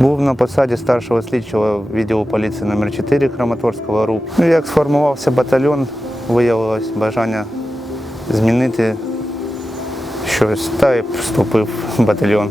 Був на посаді старшого слідчого відділу поліції номер 4 Краматорського РУП. Ну, як сформувався батальйон, виявилось бажання змінити щось, та й вступив в батальйон.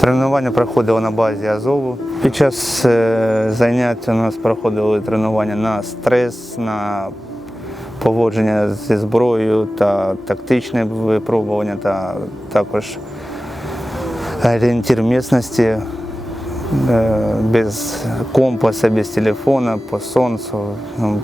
Тренування проходило на базі Азову. Під час е, занять у нас проходили тренування на стрес, на поводження зі зброєю та тактичне випробування, та також орієнтир місцевості е, без компаса, без телефона, по сонцю. Ну,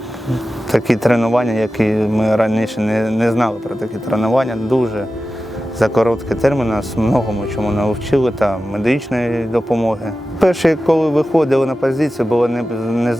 такі тренування, які ми раніше не, не знали про такі тренування, дуже за короткий термін нас многому чому навчили та медичної допомоги. Перше, коли виходили на позицію, було не, не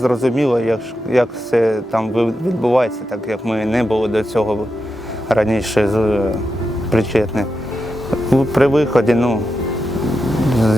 як, як все там відбувається, так як ми не були до цього раніше причетні. При виході, ну,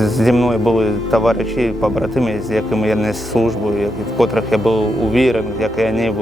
зі мною були товариші, побратими, з якими я нес службу, в котрих я був увірений, як і вони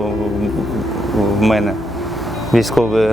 в мене. Військові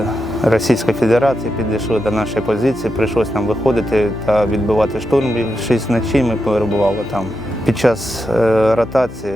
Російської Федерації підійшли до нашої позиції, прийшлось нам виходити та відбивати штурм. Шість ночей ми перебували там. Під час е, ротації,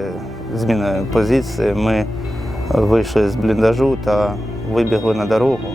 зміни позиції, ми вийшли з бліндажу та вибігли на дорогу,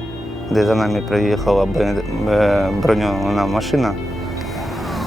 де за нами приїхала е, броньована машина.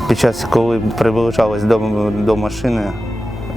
Під час, коли приближались до, до машини,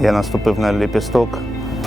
я наступив на ліпісток,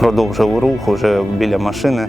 продовжив рух уже біля машини.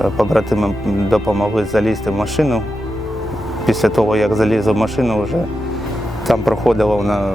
Е, Побратими допомогли залізти в машину. Після того, як заліз в машину, вже там проходило на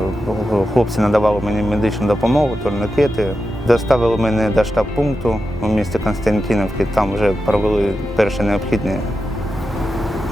хлопці надавали мені медичну допомогу, турникети. Доставили мене до штаб-пункту у місті Константинівки. Там вже провели перші необхідні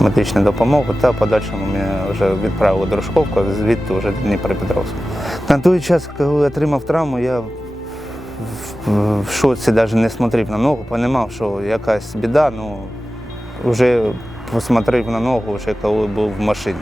медичну допомогу та в подальшому мене вже відправили до звідти вже до Дніпропетровська. На той час, коли отримав травму, я в- шоці навіть не смотрів на ногу, розумів, що якась біда, ну вже посмотрів на ногу, вже коли був в машині.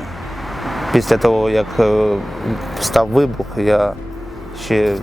Після того, як е, став вибух, я ще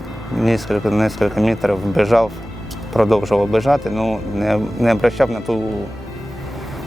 кілька, кілька метрів біжав, продовжував біжати, ну не, не обращав на ту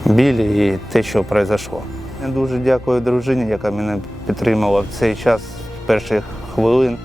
біль і те, що произошло. Я дуже дякую дружині, яка мене підтримала в цей час з перших хвилин.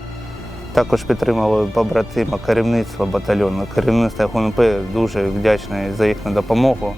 Також підтримала побратима керівництва батальйону. Керівництво ГУНП дуже вдячне за їхню допомогу.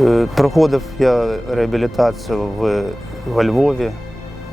Е, Проходив я реабілітацію в, во Львові,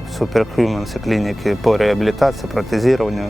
в Superhumans клініки по реабілітації, протезуванню.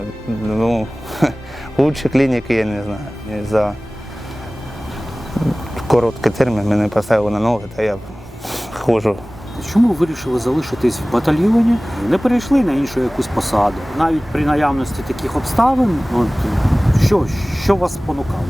Ну, лучші клініки я не знаю. За короткий термін мене поставили на ноги, та я ходжу Чому ви вирішили залишитись в батальйоні? Не перейшли на іншу якусь посаду? Навіть при наявності таких обставин, от, що, що вас спонукало?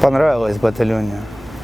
Понравилось в батальйоні.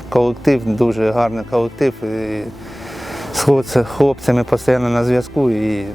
Колектив, дуже гарний колектив. І з хлопцями постійно на зв'язку. І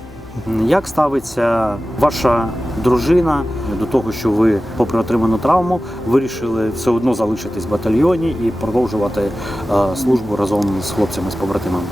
Як ставиться ваша дружина до того, що ви, попри отриману травму, вирішили все одно залишитись в батальйоні і продовжувати е, службу разом з хлопцями, з побратимами?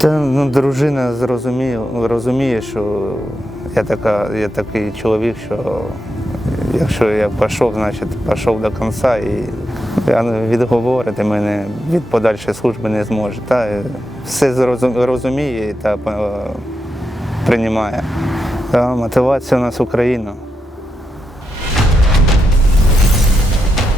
та, ну, дружина зрозуміє, розуміє, що я, така, я такий чоловік, що якщо я пішов, значить пішов до кінця і відговорити мене від подальшої служби не зможе. Та е, все розуміє та е, приймає. Мотивація у нас Україна.